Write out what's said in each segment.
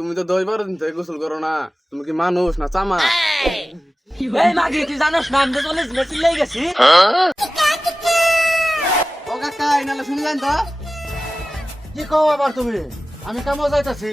তুমি তো দশ বারো দিন থেকে গোসল করো না। তুমি কি মানুষ না চামা? এই মাগি তুই জানোস না আমি তো চলে চিল্লাই গেছি। ও কাকা এনালে শুনলেন তো? কি কও আবার তুমি? আমি কামো যাইতাছি?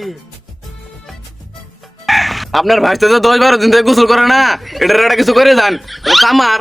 আপনার ভাইতে তো দশ বারো দিন থেকে গোসল করে না। এটার একটা কিছু করে যান। এটা চামার।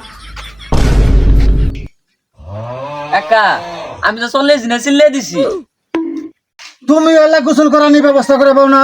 একা আমি তো চল্লিশ দিনে চিল্লাই দিছি। তুমি এলা গোসল করার ব্যবস্থা করে পাও না?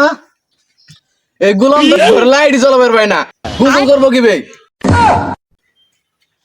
এই গুলাম লাইট জ্বলাবার পাই না। গোসল করব কি বে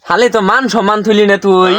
খালি তো মান সম্মান তুলি না তুই।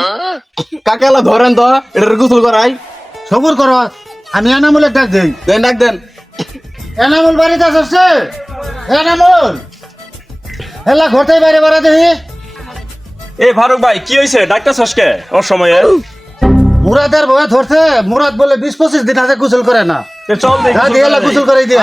কাকালা ধরেন তো এটার গোসল করাই। সবুর করো আমি এনামুলের ডাক দেই। দেন ডাক দেন। এনামুল বাড়িতে আসছে? এনামুল! এলা ঘরতে বাইরে বাড়া দেখি এই ফারুক ভাই কি হয়েছে ডাক্তার সসকে ওর সময়ে? মুরাদের বয়ে ধরছে মুরাদ বলে বিশ পঁচিশ দিন আছে গোসল করে না। চল দেখি। যা দিয়ে এলা গোসল করাই দিয়ে।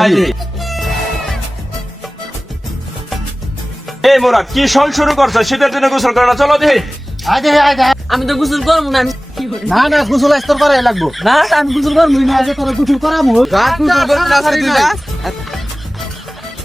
এই মোরা কি সং শুরু করছ? শীতের দিনে গোসল করে না? চলো দেখি। আয় দেখি আয় দেখি আমি তো গোসল করব না না না গোসল আস্তর করাই লাগবো। না আমি গোসল করব না। আজ তোর গোসল করামু গা গোসল করতে না পারি না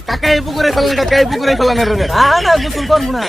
কাকা এই পুকুরে ফেলেন কাকা এই পুকুরে ফেলেন না না গোসল করব না।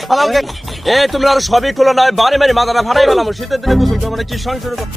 এই তোমরা আর সবই খুলো না বাড়ি মারি মাথাটা ফাটাই পেলাম শীতের দিনে গোসল করব না কি সং শুরু করছ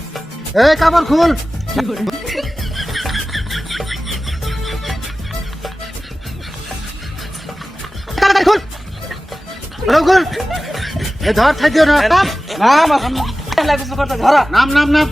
এই কাপড় খুল। খুল এই ধর থাকিও না। নাম ধরা। নাম নাম নাম।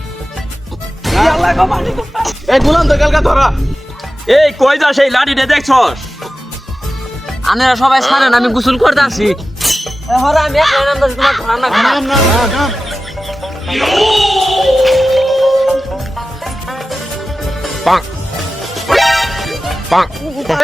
এই গুলাম তো কালকা ধরা। এই কই যা সেই লাঠিটা দেখছস? আপনারা সবাই ছাড়েন আমি গোসল করতে আসি। হরা আমি এক নাম তোমার ধরা না নাম নাম নাম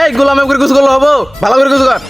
এই গুলাম করে গোসল করলে হব? ভালো করে গোসল কর।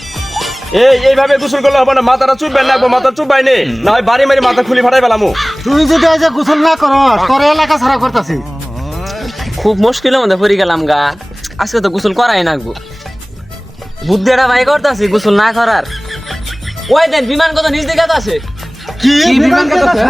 এই এইভাবে গোসল করলে হবে না মাথাটা চুপবেন না মাথা চুপবাই নে না হয় বাড়ি মারি মাথা খুলি ফাটাই পেলাম তুই যদি আজ গোসল না কর তোর এলাকা ছাড়া করতেছি। খুব মুশকিলের মধ্যে পড়ে গেলাম গা। আজকে তো গোসল করাই নাকবো বুদ্ধিটা ভাই করতেছি গোসল না করার। ওই দেন বিমান কত নিজ দিকে আছে? কি? বিমান কাটাছে?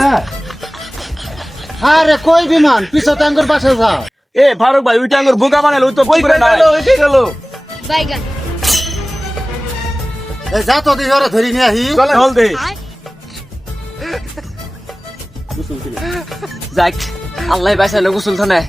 আরে কই বিমান? পিছত আঙ্গুর পাশে যা এ ফারুক ভাই ওইটা আঙ্গুর বোকা বানালো তো ওই পুকুরে নাই। গেল? ওই গেল. এই যা তো ওরা ধরি নিয়ে আহি। চল দে। যাক আল্লাহ বাইসাইলো গোসল থানে।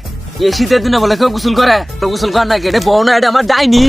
এই শীতের দিনে বলে কেউ গোসল করে? তো গোসল কর না কেটে বউ না এটা আমার ডাইনি।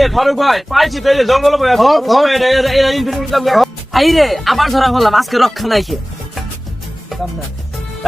এ ফারুক ভাই পাইছি তো জঙ্গল আই রে আবার ধরা হলাম আজকে রক্ষা নাই খে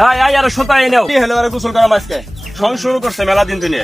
আয় আয় আর সোতাই নেও হলো আর গোসল করা মাছকে সং শুরু করছে মেলা দিন দিনে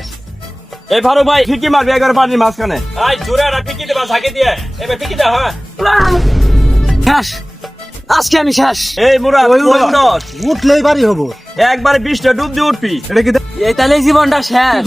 এই ফারুক ভাই ফিকি মারবি একবার পানির মাঝখানে। আয় জোরে আর ফিকি দেবা ঝাঁকি দিয়ে। এবার ফিকি দে হ্যাঁ। শেষ। আজকে আমি শেষ। এই মুরা উঠলেই বাড়ি হব। একবারে বিশটা ডুব দিয়ে উঠবি। এটা কি এই তাহলে জীবনটা শেষ।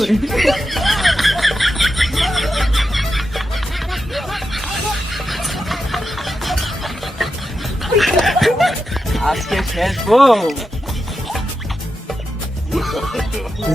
আজকে শেষ গো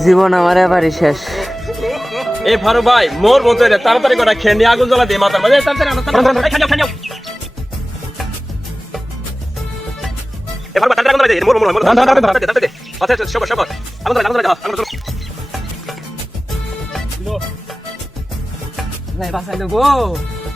জীবন আমার এবারই শেষ। এই ফারুক ভাই মোর মতো তাড়াতাড়ি করে খেয়ে নিয়ে আগুন জ্বালা দিয়ে মাথার মাঝে তাড়াতাড়ি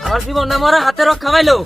আমার জীবন না মরা হাতে রক্ষা পাইলো।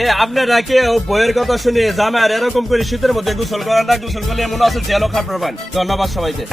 এ আপনারা কেউ বইয়ের কথা শুনে জামার এরকম করে শীতের মধ্যে গোসল করেন না গোসল করলে এমন আছে জেলও খাট পাবেন ধন্যবাদ সবাইকে।